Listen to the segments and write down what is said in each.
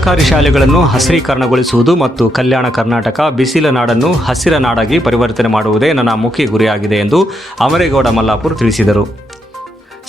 ಸರ್ಕಾರಿ ಶಾಲೆಗಳನ್ನು ಹಸಿರೀಕರಣಗೊಳಿಸುವುದು ಮತ್ತು ಕಲ್ಯಾಣ ಕರ್ನಾಟಕ ಬಿಸಿಲ ನಾಡನ್ನು ಹಸಿರ ನಾಡಾಗಿ ಪರಿವರ್ತನೆ ಮಾಡುವುದೇ ನನ್ನ ಮುಖ್ಯ ಗುರಿಯಾಗಿದೆ ಎಂದು ಅಮರೇಗೌಡ ಮಲ್ಲಾಪುರ್ ತಿಳಿಸಿದರು.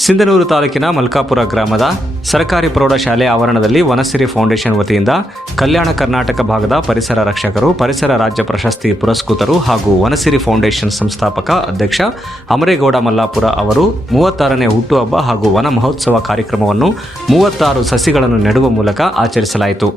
ಸಿಂಧನೂರು ತಾಲೂಕಿನ ಮಲ್ಕಾಪುರ ಗ್ರಾಮದ ಸರ್ಕಾರಿ ಪ್ರೌಢಶಾಲೆ ಆವರಣದಲ್ಲಿ ವನಸಿರಿ ಫೌಂಡೇಶನ್ ವತಿಯಿಂದ ಕಲ್ಯಾಣ ಕರ್ನಾಟಕ ಭಾಗದ ಪರಿಸರ ರಕ್ಷಕರು, ಪರಿಸರ ರಾಜ್ಯ ಪ್ರಶಸ್ತಿ ಪುರಸ್ಕೃತರು ಹಾಗೂ ವನಸಿರಿ ಫೌಂಡೇಶನ್ ಸಂಸ್ಥಾಪಕ ಅಧ್ಯಕ್ಷ ಅಮರೇಗೌಡ ಮಲ್ಲಾಪುರ ಅವರು ಮೂವತ್ತಾರನೇ ಹುಟ್ಟುಹಬ್ಬ ಹಾಗೂ ವನ ಮಹೋತ್ಸವ ಕಾರ್ಯಕ್ರಮವನ್ನು ಮೂವತ್ತಾರು ಸಸಿಗಳನ್ನು ನೆಡುವ ಮೂಲಕ ಆಚರಿಸಲಾಯಿತು.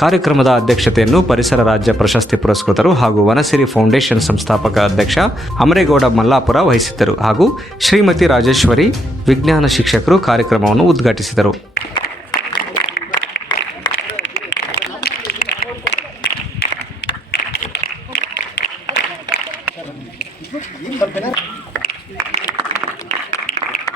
ಕಾರ್ಯಕ್ರಮದ ಅಧ್ಯಕ್ಷತೆಯನ್ನು ಪರಿಸರ ರಾಜ್ಯ ಪ್ರಶಸ್ತಿ ಪುರಸ್ಕೃತರು ಹಾಗೂ ವನಸಿರಿ ಫೌಂಡೇಶನ್ ಸಂಸ್ಥಾಪಕ ಅಧ್ಯಕ್ಷ ಅಮರೇಗೌಡ ಮಲ್ಲಾಪುರ ವಹಿಸಿದ್ದರು ಹಾಗೂ ಶ್ರೀಮತಿ ರಾಜೇಶ್ವರಿ ವಿಜ್ಞಾನ ಶಿಕ್ಷಕರು ಕಾರ್ಯಕ್ರಮವನ್ನು ಉದ್ಘಾಟಿಸಿದರು.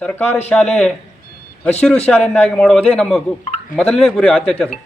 ಸರ್ಕಾರಿ ಶಾಲೆ ಹಸಿರು ಶಾಲೆಯನ್ನಾಗಿ ಮಾಡುವುದೇ ನಮ್ಮ ಗು ಮೊದಲನೇ ಗುರಿ ಆದ್ಯತೆ ಅದು.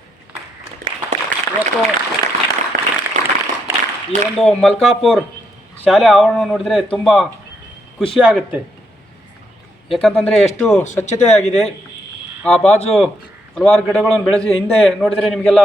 ಇವತ್ತು ಈ ಒಂದು ಮಲ್ಕಾಪುರ್ ಶಾಲೆ ಆವರಣ ನೋಡಿದರೆ ತುಂಬ ಖುಷಿಯಾಗುತ್ತೆ ಯಾಕಂತಂದರೆ ಎಷ್ಟು ಸ್ವಚ್ಛತೆಯಾಗಿದೆ. ಆ ಬಾಜು ಹಲವಾರು ಗಿಡಗಳನ್ನು ಬೆಳೆಸಿ ಹಿಂದೆ ನೋಡಿದರೆ ನಿಮಗೆಲ್ಲ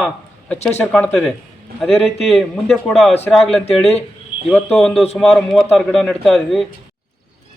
ಹಚ್ಚ ಹಸಿರು ಕಾಣ್ತದೆ ಅದೇ ರೀತಿ ಮುಂದೆ ಕೂಡ ಹಸಿರಾಗಲಿ ಅಂತೇಳಿ ಇವತ್ತು ಒಂದು ಸುಮಾರು ಮೂವತ್ತಾರು ಗಿಡ ನೆಡ್ತಾ ಇದ್ವಿ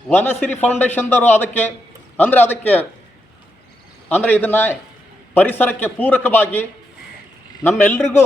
ವನಸಿರಿ ಫೌಂಡೇಶನ್ದವರು ಅದಕ್ಕೆ, ಅಂದರೆ ಅದಕ್ಕೆ, ಅಂದರೆ ಇದನ್ನು ಪರಿಸರಕ್ಕೆ ಪೂರಕವಾಗಿ ನಮ್ಮೆಲ್ರಿಗೂ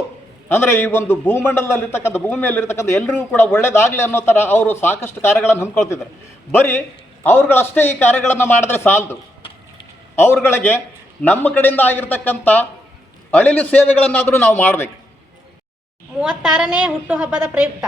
ಅಂದರೆ ಈ ಒಂದು ಭೂಮಂಡಲದಲ್ಲಿರ್ತಕ್ಕಂಥ, ಭೂಮಿಯಲ್ಲಿರ್ತಕ್ಕಂಥ ಎಲ್ಲರಿಗೂ ಕೂಡ ಒಳ್ಳೇದಾಗಲಿ ಅನ್ನೋ ಥರ ಅವರು ಸಾಕಷ್ಟು ಕಾರ್ಯಗಳನ್ನು ಹಮ್ಮಿಕೊಳ್ತಿದ್ದಾರೆ. ಬರೀ ಅವ್ರುಗಳಷ್ಟೇ ಈ ಕಾರ್ಯಗಳನ್ನು ಮಾಡಿದ್ರೆ ಸಾಲದು. ಅವ್ರುಗಳಿಗೆ ನಮ್ಮ ಕಡೆಯಿಂದ ಆಗಿರ್ತಕ್ಕಂಥ ಅಳಿಲು ಸೇವೆಗಳನ್ನಾದರೂ ನಾವು ಮಾಡಬೇಕು. ಮೂವತ್ತಾರನೇ ಹುಟ್ಟುಹಬ್ಬದ ಪ್ರಯುಕ್ತ.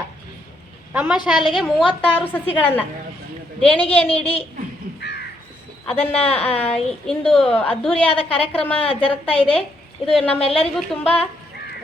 ನಮ್ಮ ಶಾಲೆಗೆ ಮೂವತ್ತಾರು ಸಸಿಗಳನ್ನು ದೇಣಿಗೆ ನೀಡಿ ಅದನ್ನು ಇಂದು ಅದ್ಧೂರಿಯಾದ ಕಾರ್ಯಕ್ರಮ ಜರುಗ್ತಾ ಇದೆ. ಇದು ನಮ್ಮೆಲ್ಲರಿಗೂ ತುಂಬ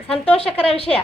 ಸಂತೋಷಕರ ವಿಷಯ.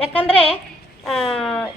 ಯಾಕಂದರೆ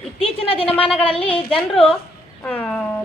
ಇತ್ತೀಚಿನ ದಿನಮಾನಗಳಲ್ಲಿ ಜನರು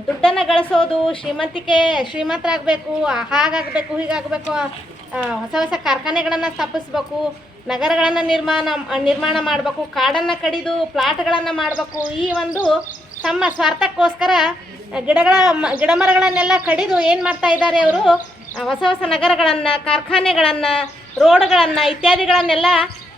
ದುಡ್ಡನ್ನು ಗಳಿಸೋದು, ಶ್ರೀಮಂತಿಕೆ, ಶ್ರೀಮಂತರಾಗಬೇಕು ಹಾಗಾಗಬೇಕು, ಹೀಗಾಗಬೇಕು ಹೊಸ ಹೊಸ ಕಾರ್ಖಾನೆಗಳನ್ನು ಸ್ಥಾಪಿಸ್ಬೇಕು, ನಗರಗಳನ್ನು ನಿರ್ಮಾಣ ನಿರ್ಮಾಣ ಮಾಡಬೇಕು, ಕಾಡನ್ನು ಕಡಿದು ಪ್ಲಾಟ್ಗಳನ್ನು ಮಾಡಬೇಕು, ಈ ಒಂದು ತಮ್ಮ ಸ್ವಾರ್ಥಕ್ಕೋಸ್ಕರ ಗಿಡಗಳ ಮ- ಗಿಡಮರಗಳನ್ನೆಲ್ಲ ಕಡಿದು ಏನು ಮಾಡ್ತಾ ಇದ್ದಾರೆ ಅವರು? ಹೊಸ ಹೊಸ ನಗರಗಳನ್ನು, ಕಾರ್ಖಾನೆಗಳನ್ನು, ರೋಡ್ಗಳನ್ನು, ಇತ್ಯಾದಿಗಳನ್ನೆಲ್ಲ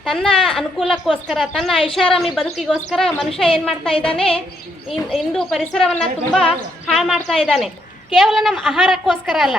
ತನ್ನ ಅನುಕೂಲಕ್ಕೋಸ್ಕರ, ತನ್ನ ಐಷಾರಾಮಿ ಬದುಕಿಗೋಸ್ಕರ ಮನುಷ್ಯ ಏನು ಮಾಡ್ತಾ ಇದ್ದಾನೆ? ಇಂದು ಪರಿಸರವನ್ನು ತುಂಬ ಹಾಳು ಮಾಡ್ತಾ ಇದ್ದಾನೆ. ಕೇವಲ ನಮ್ಮ ಆಹಾರಕ್ಕೋಸ್ಕರ ಅಲ್ಲ,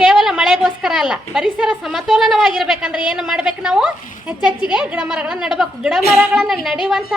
ಕೇವಲ ಮಳೆಗೋಸ್ಕರ ಅಲ್ಲ, ಪರಿಸರ ಸಮತೋಲನವಾಗಿರ್ಬೇಕಂದ್ರೆ ಏನು ಮಾಡ್ಬೇಕು ನಾವು? ಹೆಚ್ಚೆಚ್ಚಿಗೆ ಗಿಡ ಮರಗಳನ್ನು ನೆಡಬೇಕು. ಗಿಡ ಮರಗಳನ್ನು ನಡೆಯುವಂಥ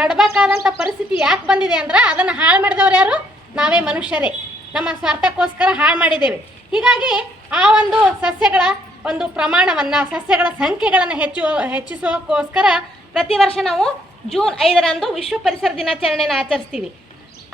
ನಡಬೇಕಾದಂಥ ಪರಿಸ್ಥಿತಿ ಯಾಕೆ ಬಂದಿದೆ ಅಂದ್ರೆ ಅದನ್ನು ಹಾಳು ಮಾಡಿದವ್ರು ಯಾರು? ನಾವೇ ಮನುಷ್ಯರೇ. ನಮ್ಮ ಸ್ವಾರ್ಥಕ್ಕೋಸ್ಕರ ಹಾಳು ಮಾಡಿದ್ದೇವೆ. ಹೀಗಾಗಿ ಆ ಒಂದು ಸಸ್ಯಗಳ ಒಂದು ಪ್ರಮಾಣವನ್ನು, ಸಸ್ಯಗಳ ಸಂಖ್ಯೆಗಳನ್ನು ಹೆಚ್ಚು ಹೆಚ್ಚಿಸೋಕ್ಕೋಸ್ಕರ ಪ್ರತಿ ವರ್ಷ ನಾವು ಜೂನ್ ಐದರಂದು ವಿಶ್ವ ಪರಿಸರ ದಿನಾಚರಣೆಯನ್ನು ಆಚರಿಸ್ತೀವಿ.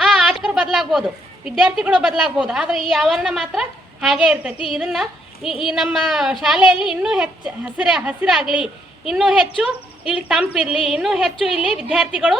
ಆ ಆಟಕರು ಬದಲಾಗ್ಬೋದು, ವಿದ್ಯಾರ್ಥಿಗಳು ಬದಲಾಗ್ಬೋದು, ಆದರೆ ಈ ಆವರಣ ಮಾತ್ರ ಹಾಗೇ ಇರ್ತೈತಿ. ಇದನ್ನು ಈ ಈ ನಮ್ಮ ಶಾಲೆಯಲ್ಲಿ ಇನ್ನೂ ಹೆಚ್ಚು, ಹಸಿರ, ಹಸಿರಾಗಲಿ, ಇನ್ನೂ ಹೆಚ್ಚು ಇಲ್ಲಿ ತಂಪಿರಲಿ, ಇನ್ನೂ ಹೆಚ್ಚು ಇಲ್ಲಿ ವಿದ್ಯಾರ್ಥಿಗಳು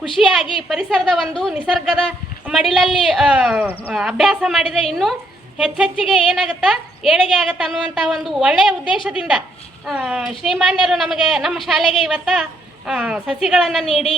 ಖುಷಿಯಾಗಿ ಪರಿಸರದ ಒಂದು ನಿಸರ್ಗದ ಮಡಿಲಲ್ಲಿ ಅಭ್ಯಾಸ ಮಾಡಿದರೆ ಇನ್ನೂ ಹೆಚ್ಚೆಚ್ಚಿಗೆ ಏನಾಗುತ್ತಾ? ಏಳಿಗೆ ಆಗುತ್ತೆ ಅನ್ನುವಂಥ ಒಂದು ಒಳ್ಳೆಯ ಉದ್ದೇಶದಿಂದ ಶ್ರೀಮಾನ್ಯರು ನಮಗೆ ನಮ್ಮ ಶಾಲೆಗೆ ಇವತ್ತ ಸಸಿಗಳನ್ನು ನೀಡಿ,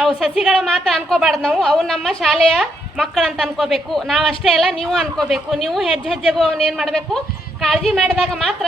ಅವು ಸಸಿಗಳು ಮಾತ್ರ ಅನ್ಕೋಬಾರ್ದು ನಾವು, ಅವು ನಮ್ಮ ಶಾಲೆಯ ಮಕ್ಕಳಂತ ಅನ್ಕೋಬೇಕು. ನಾವು ಅಷ್ಟೇ ಅಲ್ಲ, ನೀವು ಅನ್ಕೋಬೇಕು. ನೀವು ಹೆಜ್ಜೆ ಹೆಜ್ಜೆಗೂ ಏನು ಮಾಡಬೇಕು? ಕಾಳಜಿ ಮಾಡಿದಾಗ ಮಾತ್ರ,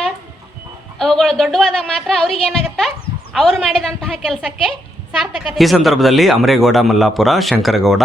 ಅವುಗಳು ದೊಡ್ಡವಾದಾಗ ಮಾತ್ರ ಅವ್ರಿಗೆ ಏನಾಗುತ್ತಾ? ಅವರು ಮಾಡಿದಂತಹ ಕೆಲಸಕ್ಕೆ ಸಾರ್ಥಕತೆ ಈ ಸಂದರ್ಭದಲ್ಲಿ Amaregowda, Mallapur, Shankaragowda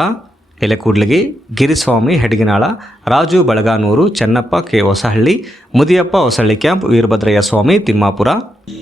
Elekudligi, Giriswamy, Hedginal, Raju Balaganur, Chennappa, K. Hosahalli, Mudiyappa, Hosahalli camp, Veerabhadraiah Swamy, Thimmapur.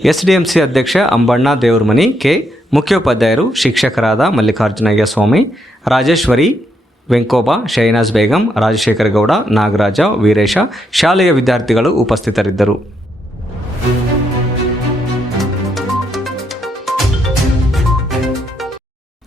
SDMC ಅಧ್ಯಕ್ಷ ಅಂಬಣ್ಣ ದೇವರಮನಿ, ಕೆ. ಮುಖ್ಯೋಪಾಧ್ಯಾಯರು, ಶಿಕ್ಷಕರಾದ ಮಲ್ಲಿಕಾರ್ಜುನಯ್ಯ ಸ್ವಾಮಿ, ರಾಜೇಶ್ವರಿ, ವೆಂಕೋಬ, ಶೈನಾಜ್ ಬೇಗಂ ರಾಜಶೇಖರ ಗೌಡ ನಾಗರಾಜ, ವೀರೇಶ, ಶಾಲೆಯ ವಿದ್ಯಾರ್ಥಿಗಳು ಉಪಸ್ಥಿತರಿದ್ದರು.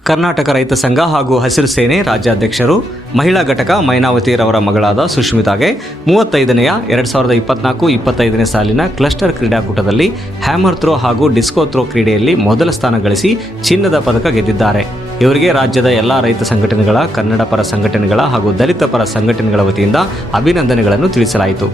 ಕರ್ನಾಟಕ ರೈತ ಸಂಘ ಹಾಗೂ ಹಸಿರು ಸೇನೆ ರಾಜ್ಯಾಧ್ಯಕ್ಷರು, ಮಹಿಳಾ ಘಟಕ ಮೈನಾವತಿರವರ ಮಗಳಾದ ಸುಷ್ಮಿತಾಗೆ ಮೂವತ್ತೈದನೆಯ ಎರಡು ಸಾವಿರದ ಇಪ್ಪತ್ನಾಲ್ಕು ಇಪ್ಪತ್ತೈದನೇ ಸಾಲಿನ ಕ್ಲಸ್ಟರ್ ಕ್ರೀಡಾಕೂಟದಲ್ಲಿ ಹ್ಯಾಮರ್ ಥ್ರೋ ಹಾಗೂ ಡಿಸ್ಕೋ ಥ್ರೋ ಕ್ರೀಡೆಯಲ್ಲಿ ಮೊದಲ ಸ್ಥಾನ ಗಳಿಸಿ ಚಿನ್ನದ ಪದಕ ಗೆದ್ದಿದ್ದಾರೆ. ಇವರಿಗೆ ರಾಜ್ಯದ ಎಲ್ಲ ರೈತ ಸಂಘಟನೆಗಳ ಕನ್ನಡ ಪರ ಸಂಘಟನೆಗಳ ಹಾಗೂ ದಲಿತ ಪರ ಸಂಘಟನೆಗಳ ವತಿಯಿಂದ ಅಭಿನಂದನೆಗಳನ್ನು ತಿಳಿಸಲಾಯಿತು.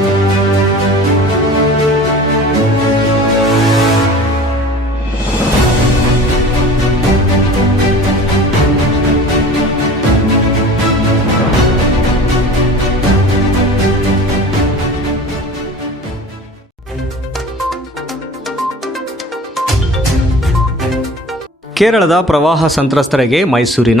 ಕೇರಳದ ಪ್ರವಾಹ ಸಂತ್ರಸ್ತರಿಗೆ ಮೈಸೂರಿನ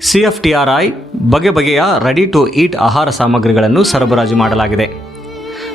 ಸಿಎಫ್ಟಿಆರ್ಐ ಬಗೆ ಬಗೆಯ ರೆಡಿ ಟು ಈಟ್ ಆಹಾರ ಸಾಮಗ್ರಿಗಳನ್ನು ಸರಬರಾಜು ಮಾಡಲಾಗಿದೆ.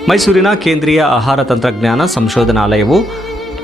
ಮೈಸೂರಿನ ಕೇಂದ್ರೀಯ ಆಹಾರ ತಂತ್ರಜ್ಞಾನ ಸಂಶೋಧನಾಲಯವು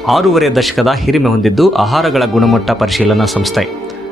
ಆರೂವರೆ ದಶಕದ ಹಿರಿಮೆ ಹೊಂದಿದ್ದು ಆಹಾರಗಳ ಗುಣಮಟ್ಟ ಪರಿಶೀಲನಾ ಸಂಸ್ಥೆ.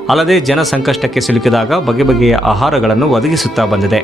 ಅಲ್ಲದೆ ಜನ ಸಂಕಷ್ಟಕ್ಕೆ ಸಿಲುಕಿದಾಗ ಬಗೆ ಬಗೆಯ ಆಹಾರಗಳನ್ನು ಒದಗಿಸುತ್ತಾ ಬಂದಿದೆ.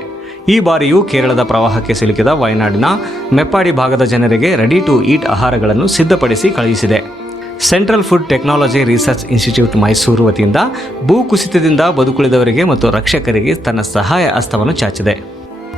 ಈ ಬಾರಿಯೂ ಕೇರಳದ ಪ್ರವಾಹಕ್ಕೆ ಸಿಲುಕಿದ ವಯನಾಡಿನ ಮೆಪ್ಪಾಡಿ ಭಾಗದ ಜನರಿಗೆ ರೆಡಿ ಟು ಈಟ್ ಆಹಾರಗಳನ್ನು ಸಿದ್ಧಪಡಿಸಿ ಕಳುಹಿಸಿದೆ. Central food technology research institute Mysuru ವತಿಯಿಂದ ಭೂ ಕುಸಿತದಿಂದ ಬದುಕುಳಿದವರಿಗೆ ಮತ್ತು ರಕ್ಷಕರಿಗೆ ತನ್ನ ಸಹಾಯ ಹಸ್ತವನ್ನು ಚಾಚಿದೆ.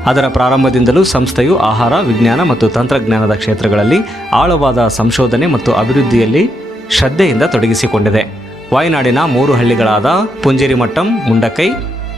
ಅದರ ಪ್ರಾರಂಭದಿಂದಲೂ ಸಂಸ್ಥೆಯು ಆಹಾರ, ವಿಜ್ಞಾನ ಮತ್ತು ತಂತ್ರಜ್ಞಾನದ ಕ್ಷೇತ್ರಗಳಲ್ಲಿ ಆಳವಾದ ಸಂಶೋಧನೆ ಮತ್ತು ಅಭಿವೃದ್ಧಿಯಲ್ಲಿ ಶ್ರದ್ಧೆಯಿಂದ ತೊಡಗಿಸಿಕೊಂಡಿದೆ. ವಾಯನಾಡಿನ ಮೂರು ಹಳ್ಳಿಗಳಾದ ಪುಂಜೇರಿಮಟ್ಟಂ ಮುಂಡಕೈ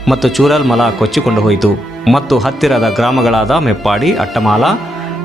ಮತ್ತು ಚೂರಲ್ಮಲ ಕೊಚ್ಚಿಕೊಂಡು ಹೋಯಿತು. ಮತ್ತು ಹತ್ತಿರದ ಗ್ರಾಮಗಳಾದ ಮೆಪ್ಪಾಡಿ, ಅಟ್ಟಮಾಲ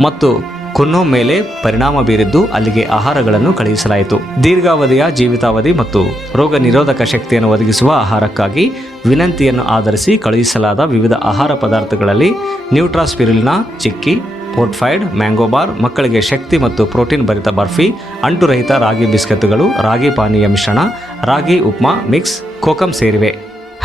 ಮತ್ತು ಕುನ್ನೋ ಮೇಲೆ ಪರಿಣಾಮ ಬೀರಿದ್ದು ಅಲ್ಲಿಗೆ ಆಹಾರಗಳನ್ನು ಕಳುಹಿಸಲಾಯಿತು. ದೀರ್ಘಾವಧಿಯ ಜೀವಿತಾವಧಿ ಮತ್ತು ರೋಗ ನಿರೋಧಕ ಶಕ್ತಿಯನ್ನು ಒದಗಿಸುವ ಆಹಾರಕ್ಕಾಗಿ ವಿನಂತಿಯನ್ನು ಆಧರಿಸಿ ಕಳುಹಿಸಲಾದ ವಿವಿಧ ಆಹಾರ ಪದಾರ್ಥಗಳಲ್ಲಿ ನ್ಯೂಟ್ರಾಸ್ಪಿರಿಲ್ನ, ಚಿಕ್ಕಿ, ಪೋರ್ಟ್ಫೈಡ್, ಮ್ಯಾಂಗೋ ಬಾರ್, ಮಕ್ಕಳಿಗೆ ಶಕ್ತಿ ಮತ್ತು ಪ್ರೋಟೀನ್ ಭರಿತ ಬರ್ಫಿ, ಅಂಟುರಹಿತ ರಾಗಿ ಬಿಸ್ಕತ್ತುಗಳು, ರಾಗಿ ಪಾನೀಯ ಮಿಶ್ರಣ, ರಾಗಿ ಉಪ್ಮಾ, ಮಿಕ್ಸ್, ಕೋಕಂ ಸೇರಿವೆ.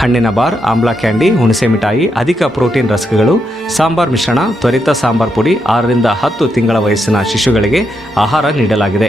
ಹಣ್ಣಿನ ಬಾರ್, ಆಮ್ಲ ಕ್ಯಾಂಡಿ, ಹುಣಸೆ ಮಿಠಾಯಿ, ಅಧಿಕ ಪ್ರೋಟೀನ್ ರಸಕಗಳು, ಸಾಂಬಾರ್ ಮಿಶ್ರಣ, ತ್ವರಿತ ಸಾಂಬಾರ್ ಪುಡಿ, ಆರರಿಂದ ಹತ್ತು ತಿಂಗಳ ವಯಸ್ಸಿನ ಶಿಶುಗಳಿಗೆ ಆಹಾರ ನೀಡಲಾಗಿದೆ.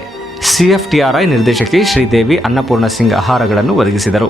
ಸಿಎಫ್ಟಿಆರ್ಐ ನಿರ್ದೇಶಕಿ ಶ್ರೀದೇವಿ ಅನ್ನಪೂರ್ಣ ಸಿಂಗ್ ಆಹಾರಗಳನ್ನು ಒದಗಿಸಿದರು.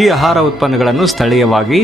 ಈ ಆಹಾರ ಉತ್ಪನ್ನಗಳನ್ನು ಸ್ಥಳೀಯವಾಗಿ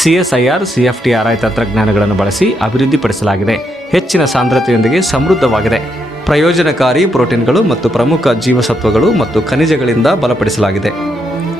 ಸಿಎಸ್ಐಆರ್, ಸಿಎಫ್ಟಿಆರ್ಐ ತಂತ್ರಜ್ಞಾನಗಳನ್ನು ಬಳಸಿ ಅಭಿವೃದ್ಧಿಪಡಿಸಲಾಗಿದೆ. ಹೆಚ್ಚಿನ ಸಾಂದ್ರತೆಯೊಂದಿಗೆ ಸಮೃದ್ಧವಾಗಿದೆ. ಪ್ರಯೋಜನಕಾರಿ ಪ್ರೋಟೀನ್ಗಳು ಮತ್ತು ಪ್ರಮುಖ ಜೀವಸತ್ವಗಳು ಮತ್ತು ಖನಿಜಗಳಿಂದ ಬಲಪಡಿಸಲಾಗಿದೆ.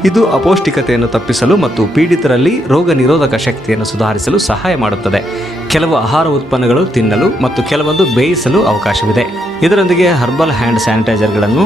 ಇದು ಅಪೌಷ್ಟಿಕತೆಯನ್ನು ತಪ್ಪಿಸಲು ಮತ್ತು ಪೀಡಿತರಲ್ಲಿ ರೋಗ ನಿರೋಧಕ ಶಕ್ತಿಯನ್ನು ಸುಧಾರಿಸಲು ಸಹಾಯ ಮಾಡುತ್ತದೆ. ಕೆಲವು ಆಹಾರ ಉತ್ಪನ್ನಗಳು ತಿನ್ನಲು ಮತ್ತು ಕೆಲವೊಂದು ಬೇಯಿಸಲು ಅವಕಾಶವಿದೆ. ಇದರೊಂದಿಗೆ ಹರ್ಬಲ್ ಹ್ಯಾಂಡ್ ಸ್ಯಾನಿಟೈಸರ್ಗಳನ್ನು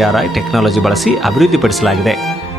ಆರ್ ಐ ಟೆಕ್ನಾಲಜಿ ಬಳಸಿ ಅಭಿವೃದ್ಧಿಪಡಿಸಲಾಗಿದೆ.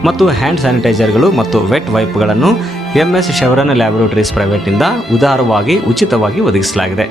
ಮತ್ತು ಹ್ಯಾಂಡ್ ಸ್ಯಾನಿಟೈಸರ್ಗಳು ಮತ್ತು ವೆಟ್ ವೈಪ್ಗಳನ್ನು ಎಂಎಸ್ ಶೆವರನ್ ಲ್ಯಾಬೊರೇಟರೀಸ್ ಪ್ರೈವೇಟ್ನಿಂದ ಉದಾರವಾಗಿ, ಉಚಿತವಾಗಿ ಒದಗಿಸಲಾಗಿದೆ.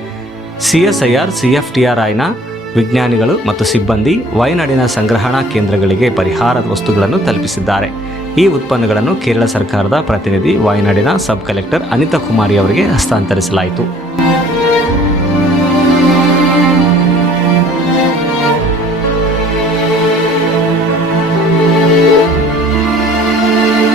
ಸಿಎಸ್ಐಆರ್, ಸಿಎಫ್ಟಿಆರ್ಐನ ವಿಜ್ಞಾನಿಗಳು ಮತ್ತು ಸಿಬ್ಬಂದಿ ವಯನಾಡಿನ ಸಂಗ್ರಹಣಾ ಕೇಂದ್ರಗಳಿಗೆ ಪರಿಹಾರ ವಸ್ತುಗಳನ್ನು ತಲುಪಿಸಿದ್ದಾರೆ. ಈ ಉತ್ಪನ್ನಗಳನ್ನು ಕೇರಳ ಸರ್ಕಾರದ ಪ್ರತಿನಿಧಿ ವಾಯನಾಡಿನ ಸಬ್ ಕಲೆಕ್ಟರ್ ಅನಿತಾ ಕುಮಾರಿ ಅವರಿಗೆ ಹಸ್ತಾಂತರಿಸಲಾಯಿತು.